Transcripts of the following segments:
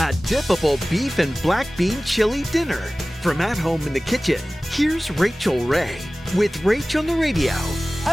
A dippable beef and black bean chili dinner. From at home in the kitchen, here's Rachael Ray with Rach on the radio.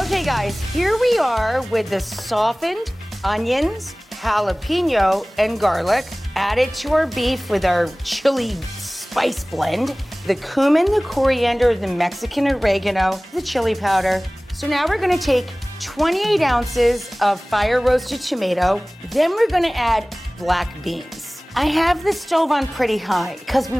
Okay, guys, here we are with the softened onions, jalapeno, and garlic added to our beef with our chili spice blend, the cumin, the coriander, the Mexican oregano, the chili powder. So now we're gonna take 28 ounces of fire roasted tomato. Then we're gonna add black beans. I have the stove on pretty high because we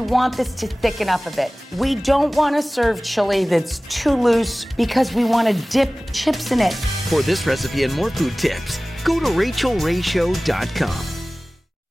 want this to thicken up a bit. We don't want to serve chili that's too loose because we want to dip chips in it. For this recipe and more food tips, go to rachaelrayshow.com.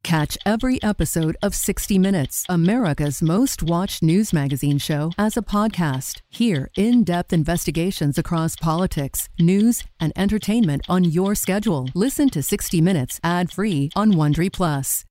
Catch every episode of 60 Minutes, America's most watched news magazine show, as a podcast. Hear in depth investigations across politics, news, and entertainment on your schedule. Listen to 60 Minutes ad free on Wondery Plus.